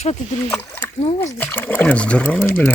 Що ти, друзі? Ну, вас десь? Я здоровий, бля.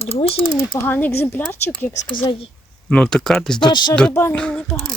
Друзі, непоганий екземплярчик, як сказати. Ну така десь до, Перша до риба ну, непогана.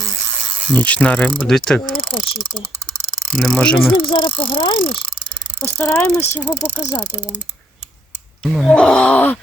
нічна риба. Так Не хоче йти. не Ми з можемо. ним зараз пограємось, постараємось його показати вам. Ну,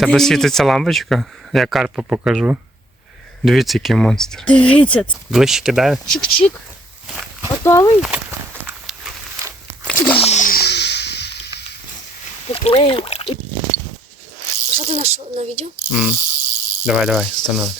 Тебе світиться лампочка, я карпу покажу. Дивіться, який монстр. Дивіться, Ближче кидає. чик-чик. Готовий? Поплив. Що ти знайшов на відео? Давай, давай, встановлюй.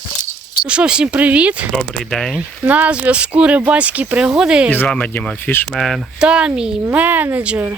Ну що, всім привіт! Добрий день. На зв'язку рибацькі пригоди. І з вами Діма Фішмен. та мій менеджер.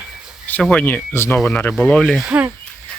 Сьогодні знову на риболовлі.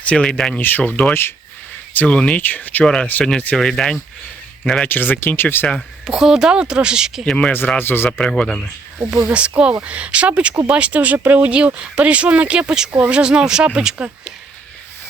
Цілий день йшов дощ, цілу ніч. Вчора, сьогодні цілий день. На вечір закінчився, Похолодало трошечки? і ми зразу за пригодами. Обов'язково. Шапочку, бачите, вже приудів. Перейшов на кепочку, а вже знову шапочка.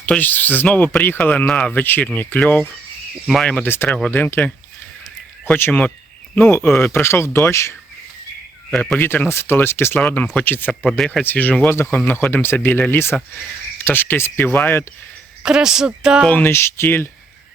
Тож знову приїхали на вечірній кльов. Маємо десь три годинки. Хочемо. Ну, е, пройшов дощ. е, Повітря наситилось кислородом, хочеться подихати свіжим воздухом. Знаходимося біля ліса. Пташки співають, Красота. повний штіль.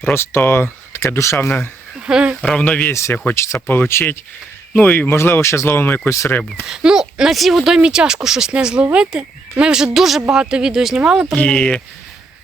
Просто таке душевне. равновесие хочеться отримати. Ну і можливо ще зловимо якусь рибу. Ну, на цій водоймі тяжко щось не зловити. Ми вже дуже багато відео знімали про неї. І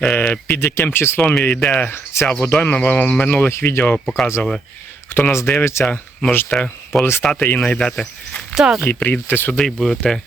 е, під яким числом йде ця водойма, ми вам в минулих відео показували. Хто нас дивиться, можете полистати і знайдете. Так, І приїдете сюди і будете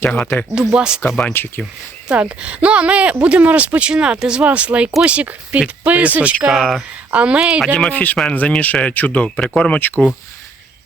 тягати дубас. кабанчиків. Так. Ну, а ми будемо розпочинати. З вас лайкосик, підписочка. А ми А йдемо. Діма Фішмен замішує чудо прикормочку.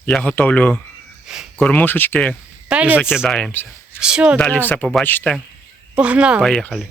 Я готовлю кормушечки і закидаємося. Все, Далі да. все побачите. Погнали. Поїхали.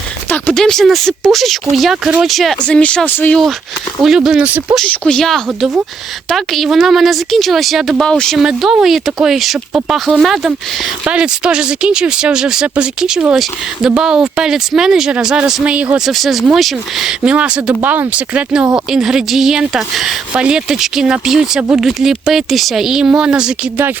Так, подивимося на сипушечку. Я, коротше, замішав свою улюблену сипушечку, ягодову. Так, і вона в мене закінчилась. Я додав ще медової, такої, щоб попахло медом. Пелець теж закінчився, вже все позакінчувалось. Добавив пелець менеджера. Зараз ми його це все змочимо. Міласи додамо секретного інгредієнта. Палеточки нап'ються, будуть ліпитися, і можна закидати в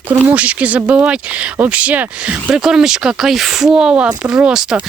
кормушечки, забивати. Взагалі, прикормочка кайфова просто.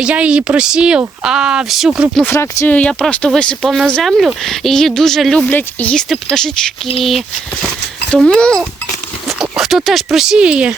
Я її просіяв, а всю крупну фракцію я просто висипав на землю. Її дуже люблять їсти пташечки. Тому хто теж просіяє,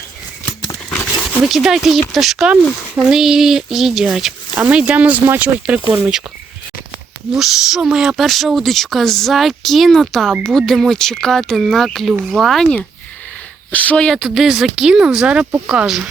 викидайте її пташками, вони її їдять. А ми йдемо змачувати прикормочку. Ну що, моя перша удочка закинута. Будемо чекати на клювання. Що я туди закинув, зараз покажу.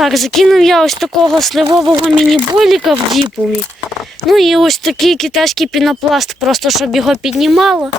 Так, закинув я ось такого сливового міні-бойліка в діпумі. Ну і ось такий китайський пінопласт, просто щоб його піднімало.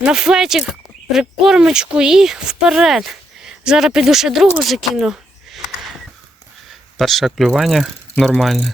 На флетик, прикормочку і вперед. Зараз піду ще другу закину. Перше клювання нормальне.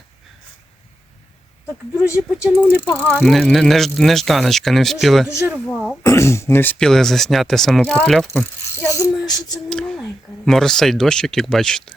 Так, друзі, потягнув непогано. Не, не, не, ж- нежданочка, не вспіли, Дуже рвав. не вспіли засняти саму Я- покльовку. Я думаю, що це не маленька. Моросей дощик, як бачите.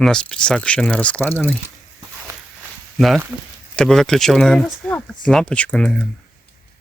У нас підсак ще не розкладений. Да? Тебе виключив на лампочку, не Ти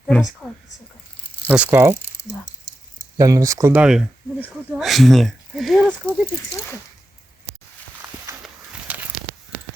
ну. розклав, пацан. розклав? Да. Я не розкладав її. Не розкладав? Ні. Іди розклади підсака.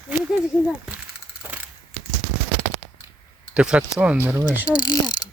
Ну йди згинати. Ти фракціон не Ти що згинати?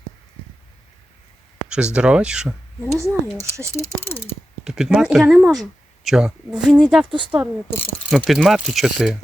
Щось здорове чи що? Я не знаю, щось непогане. То Я, підмати? я не можу. Чого? Він йде в ту сторону тупо. Ну підмати, що ти?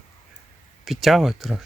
Підтягуй трохи.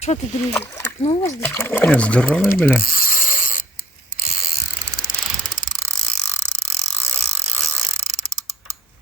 Що ти, друзі? Ну десь? Я здоровий, бля.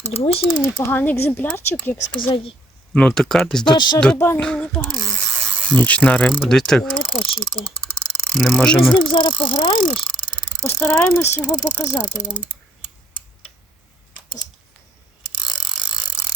Друзі, непоганий екземплярчик, як сказати. Ну така десь до, Перша до риба ну, непогана. нічна риба. Так Не хоче йти. Не Ми з ним зараз пограємось, постараємось його показати вам.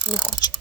Не хоче.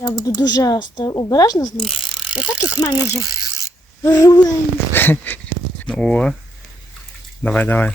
Я буду дуже обережна з ним. Не так як менеджер. Руень. О. Давай, давай.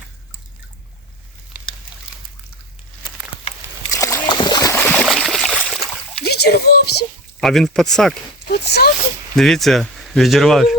Відірвався. А він в подсак. Пацаки, Дивіться, відірвав.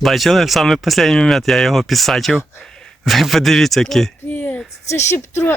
Бачили, в самий останній момент я його підсачив. Ви подивіться, який. Капець, це ще б тро...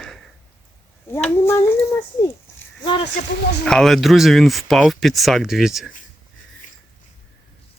Я в мене нема слів. Зараз я поможу. Але, друзі, він впав в підсак, дивіться.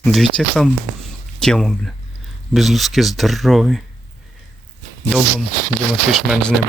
Дивіться, там тема, бля. Без носки здоровий. Довго Діма Фішмен з ним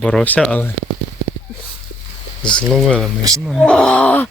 боровся, але зловили ми.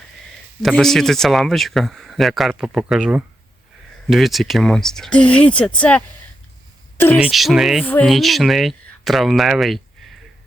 Тебе світиться лампочка, я карпу покажу. Дивіться, який монстр. Дивіться, це три Нічний, з половиною. нічний, травневий,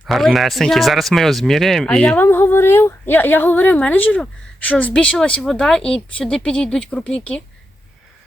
гарнесенький. я- Зараз ми його зміряємо А і. я вам говорив, я, я говорив менеджеру, що збільшилася вода і сюди підійдуть крупняки.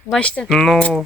Бачите? Ну,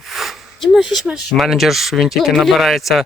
Діма Фішмеш. менеджер ж він тільки Ну, набирається,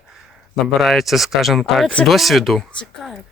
набирається, скажімо Але так, це досвіду. Це карп.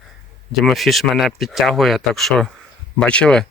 Діма Фіш мене підтягує, так що бачили?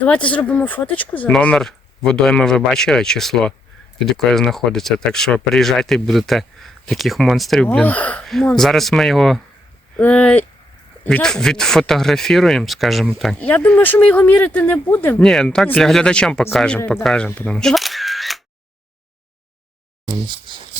Давайте зробимо фоточку зараз. Номер водойми ви бачили число, від якої знаходиться. Так що приїжджайте і будете таких монстрів, блін. Ох, монстр. Зараз ми його Е, від, я, відфотографіруємо, скажімо так. я думаю, що ми його міряти не будемо. Ні, ну так для глядачам покажемо, да. покажемо, тому що. Давай.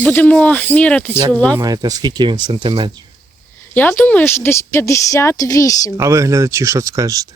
Будемо міряти Як цю лапу. думаєте, скільки він сантиметрів? Я думаю, що десь 58. А ви глядачі що скажете?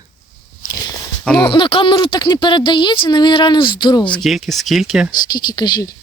А ну, ну, на камеру так не передається, але він реально здоровий. скільки, скільки? Скільки кажіть?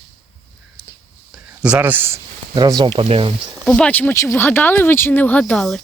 Зараз разом подивимося. Побачимо, чи вгадали ви, чи не вгадали.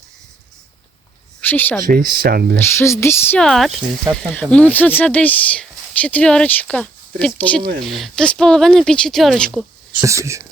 60. 60, бля. 60. 60 сантиметрів. Ну, це, це десь четверочка. Під чет- Три з половиною під четверочку.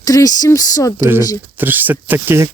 Три сімсот, друзі. 360 таке, як.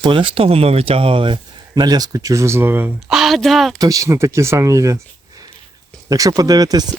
Помниш того ми витягували? На леску чужу зловили. А, да. Точно такий самий лес. Якщо подивитись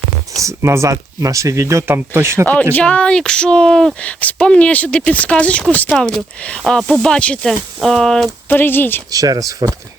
назад наше відео, там точно А, такі самі. я, якщо вспомню, я сюди підсказочку вставлю. А, побачите, а, перейдіть, Ще раз фоткай.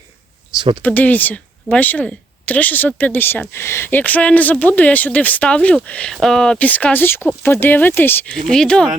Сфоткай. подивіться. Бачили? 3650. Якщо я не забуду, я сюди вставлю а, підсказочку, подивитись відео.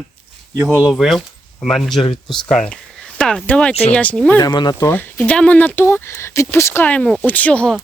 Його ловив, а менеджер відпускає. Так, давайте Що, я знімаю. Йдемо на то. Йдемо на то, відпускаємо у цього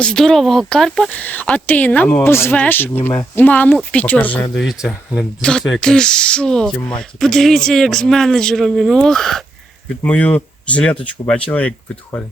здорового карпа, а ти нам А ну, позвеш підніме. маму п'ятерку. Покажи, дивіться. Глянь, Та яка ти що? тематика. Подивіться, як з менеджером він. Ох. Під мою жилеточку бачила, як підходить.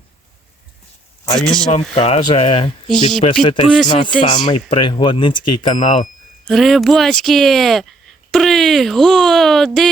А Це він що? вам каже, І підписуйтесь, підписуйтесь. на самий пригодницький канал. Рибацькі пригоди.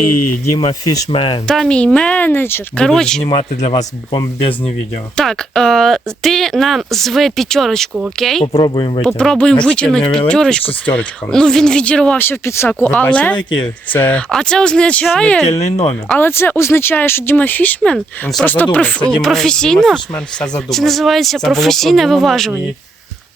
І Діма Фішмен. Та мій менеджер. Буду Коротше, знімати для вас бомбезні відео. так, е, ти нам зви п'ятерочку, окей? Попробуємо витягнути. Попробуємо витягнути п'ятерочку. шестерочка. Ну він відірвався в підсаку, Ви бачили, але. який? Це А це означає. смертельний номер. Але це означає, що Діма Фішмен Він все просто задумав. проф- Це Діма- професійно. Діма Фішмен все задумав. Це називається Це було професійне продумано, виважування. і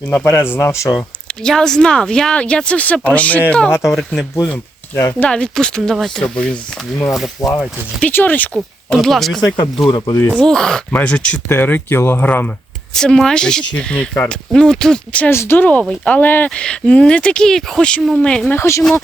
Він наперед знав, що. Я знав, я, я це все Але ми багато говорити не будемо. Я... Да, відпустимо, давайте. Все, бо він, йому треба плавати. П'ятерочку, Але будь ласка. подивіться, яка дура, подивіться. Ох, Майже 4 кілограми. це майже Вечірній карп. ну тут це здоровий, але не такий, як хочемо ми. Ми хочемо Ми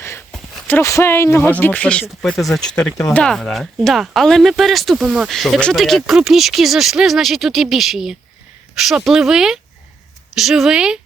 трофейного можемо бікфіша. переступити за 4 кілограми, Да. так? Да, але ми переступимо. Що, Якщо видно, такі як? крупнічки зайшли, значить тут і більше є. Що, пливи, живи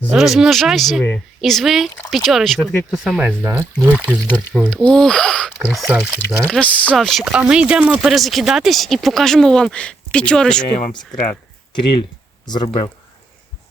Розмножайся. і зви п'ятерочку. Це такий самець, так? Великий здоровий. Ох, Красавчик, так? красавчик. А ми йдемо перезакидатись і покажемо вам Я п'ятерочку. вам секрет. Кріль зробив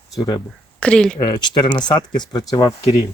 цю рибу. Криль. Е, Чотири насадки спрацював кріль.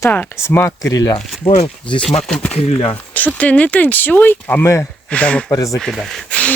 Так. Смак кріля. Бойл зі смаком кріля. Що ти не танцюй? А ми йдемо перезакидати.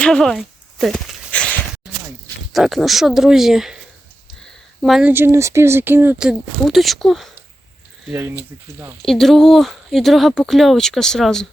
Давай. Ти. Так, ну що, друзі? Менеджер не встиг закинути уточку Я її не закидав. і другу, і друга покльовочка сразу.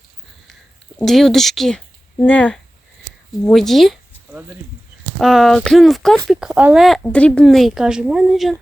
Дві удочки не в воді. Але дрібно. А, клюнув карпік, але дрібний, каже менеджер.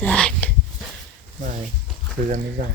Так. Знаю. Це я не знаю.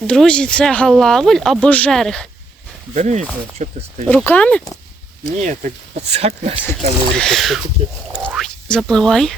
Друзі, це галавель або жерех. Бери його, що ти стоїш? Руками Ні, так пацак наш там в руку. Що таке? Запливай.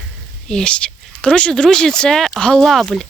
Єсть. Коротше, друзі, це галавель.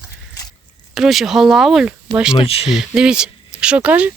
Коротше, галавель, бачите? Вночі. Дивіться, що каже?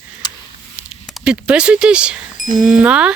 Підписуйтесь на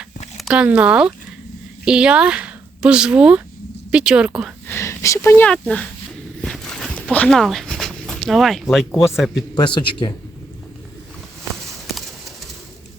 канал, і я позву п'ятерку. Все понятно. Погнали. Давай. Лайкоси, підписочки.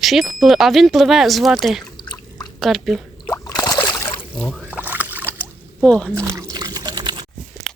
Чик, а він пливе звати Карпів. Ох. Погнали.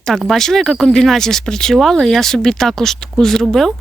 Так, бачили, яка комбінація спрацювала? Я собі також таку зробив.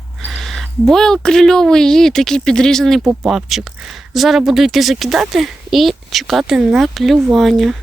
Бойл крильовий і такий підрізаний попапчик. Зараз буду йти закидати і чекати на клювання.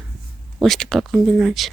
Ось така комбінація.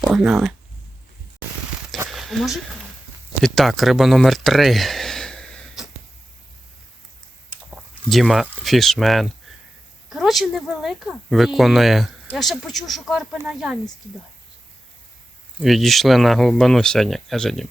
Погнали. І так, риба номер 3. Діма Фішмен Коротше, невелика. виконує. І Я ще почув, що карпи на ямі скидають. Відійшли на глибину сьогодні, каже Фішмен.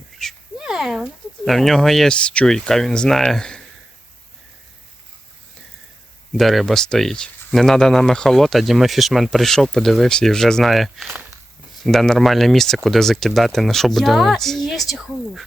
Ні, вони тут А в нього є чуйка, він знає, де риба стоїть. Не треба нам ехолота, Діма Фішмен прийшов, подивився і вже знає, де нормальне місце, куди закидати, на що буде. Я і є ехолот.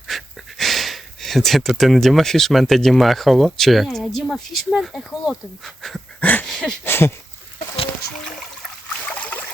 Ти, то ти не Діма Фішмен, ти Діма ехолот чи як? Ні, я Діма Фішмен ехолотовий.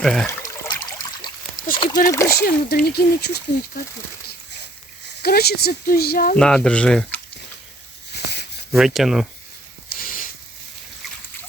Е, Трошки переборщив, ну дальники не чувствують карпи. Коротше, це тузян. на, держи. Витягнув.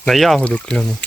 На ягоду клюнув.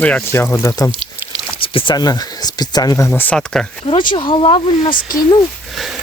Ну як ягода, там спеціальна, спеціальна насадка. Коротше, голавль нас кинув.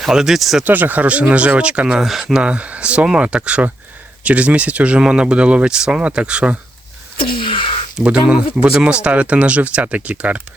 Але дивіться, це теж хороша наживочка на, на сома, так що через місяць вже можна буде ловити сома, так що будемо, будемо ставити на живця такі карпи.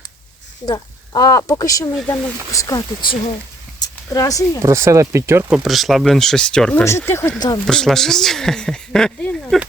Да. А поки що ми йдемо відпускати цього красення. Просила п'ятерку, прийшла, блін, шестерка. Може ти хоч там. Прийшла ну, людина.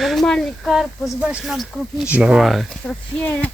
Нормальний карп, позвеш нам крупніші Давай. трофеї.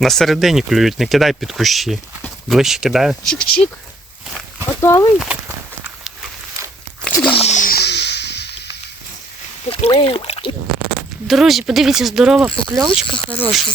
На середині клюють, не кидай під кущі. Ближче кидай. Чик-чик. Готовий? Поплив. Друзі, подивіться, здорова покльовочка хороша.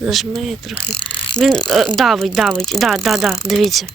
Зажми трохи. Він е, давить, давить. Да, да, да, дивіться.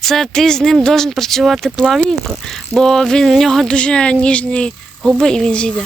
Це ти з ним должен працювати плавненько, бо він в нього дуже ніжні губи і він зійде.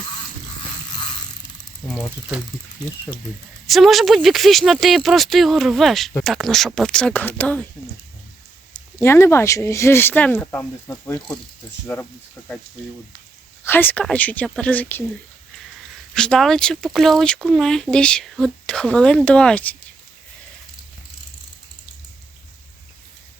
Може той бікфіш ще буде. Це може бути бікфіш, але ти просто його рвеш. Так, ну що, пацак готовий? Я не бачу, здесь темно. Там десь на твої ходить, то зараз будуть скакати свої удочки. Хай скачуть, я перезакину. Ждали цю покльовочку ми десь от хвилин 20.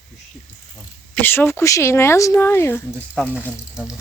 Кущі пішла. Пішов в кущі, ну я знаю. Десь там, мабуть, треба.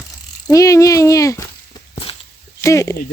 Ні, ні, ні. Ти-.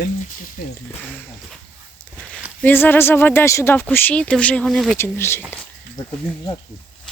Він зараз заведе сюди в кущі, і ти вже його не витягнеш звідти. Так один вже.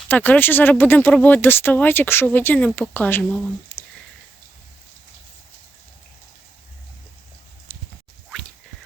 Так, коротше, зараз будемо пробувати доставати, якщо витягнемо, покажемо вам.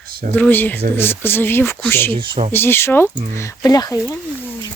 Все. Друзі, завів. завів в кущі. зійшов. Зійшов? М. Бляха, я не можу.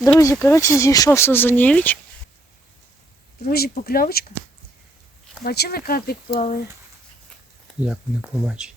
Друзі, коротше, зійшов Сазанєвич. Друзі, покльовочка. Бачили, капік плаває? Як не побачить.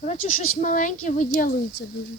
Коротше, щось маленьке виділується дуже.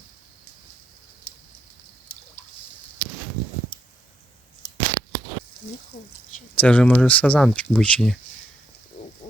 Не хоче. Це вже може сазанчик бути?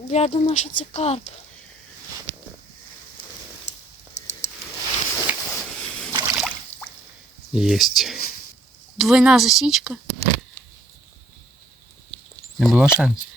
Я думаю, що це карп. Єсть. Двойна засічка Не було шансів.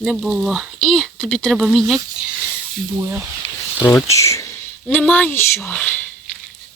не було. І тобі треба міняти боя. Проч. Нема нічого.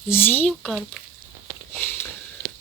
З'їв карп.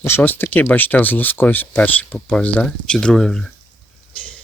Ну що ось такий, бачите, з лускою перший попався, да? Чи другий вже?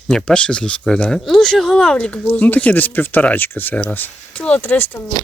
Ні, перший з лускою, да? Ну, ще голавлік був. Ну такий десь півторачка цей раз. Кіло 300 може.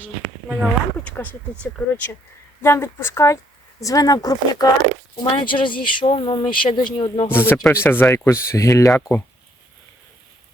У мене лампочка світиться, коротше, йдемо відпускати. Зве нам крупняка. У мене через йшов, але ми ще до одного Зацепився за якусь гілляку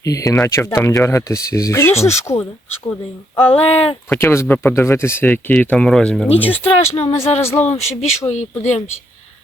і, і почав Да. там дергатись і Звісно, шкода. Шкода його. Але Хотілося б подивитися, який там розмір. нічого них. страшного, ми зараз зловимо ще більшого і подивимося.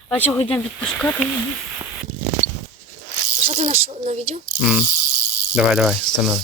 А цього йдемо відпускати. Що ти наш на відео? М. Давай, давай, встановлюй.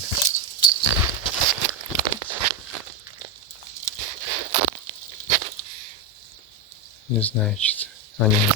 Не знаю, чи це. А, ні, ні.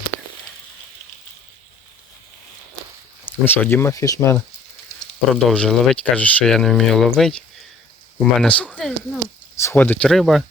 Ну що, Діма Фішмен продовжує ловити, каже, що я не вмію ловити. У мене ну, сходить риба.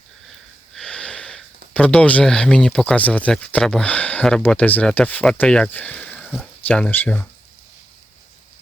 Продовжує мені показувати, як треба роботи з рибою. А ти як тянеш його?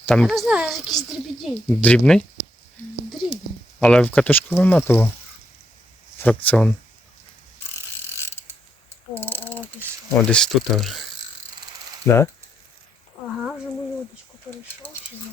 я не знаю, якийсь дрібідінь. дрібний, Дрібний. але в катушку виматував. Фракціон. О, десь тут вже. Да? Ага, вже мою удочку перейшов чи ні?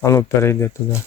А ну перейди туди.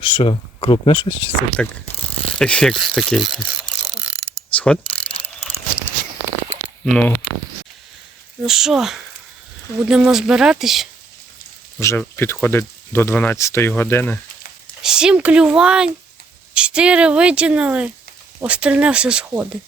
Що, крупне щось? Чи це так ефект такий якийсь? Сход? Ну, Ну що, будемо збиратись. вже підходить до 12 години. Сім клювань, чотири витягнули, остальне все сходить.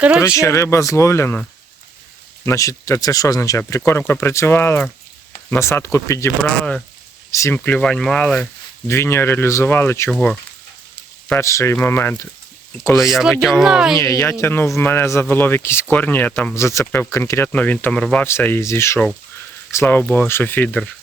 Коротше, Коротше, риба зловлена. Значить, це що означає? Прикормка працювала, насадку підібрали, сім клювань мали, дві не реалізували. Чого? Перший момент, коли я Слабина витягував, ні, я тягнув, мене завело в якісь корні, я там зацепив конкретно, він там рвався і зійшов. Слава Богу, що фідер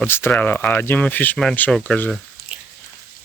відстрелив. А Діма Фішмен що каже?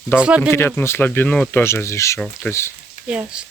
Дав Слабину. конкретну слабину, теж зійшов. Тобто Ясно.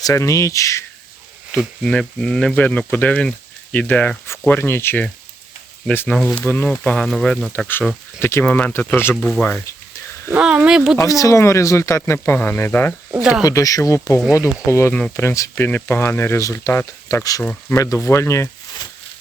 це ніч. Тут не, не видно, куди він йде в корні чи десь на глибину, погано видно, так що такі моменти теж бувають. Ну, а ми будемо. А в цілому результат непоганий, так? Да? Таку дощову погоду, холодну, в принципі, непоганий результат. Так що ми довольні.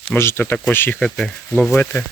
Можете також їхати ловити.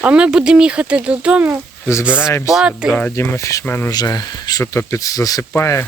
А ми будемо їхати додому. Збираємося. Спати. Да, Діма Фішмен вже щось засипає.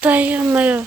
Та я ми.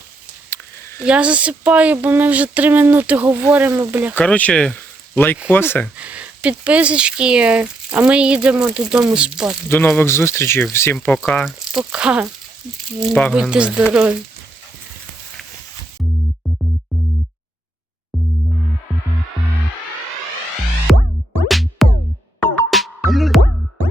Я засипаю, бо ми вже три минути говоримо, бля. Коротше, лайкоси. Підписочки, а ми їдемо додому спати. До нових зустрічей. Всім пока. Пока. Погнали. Будьте здорові.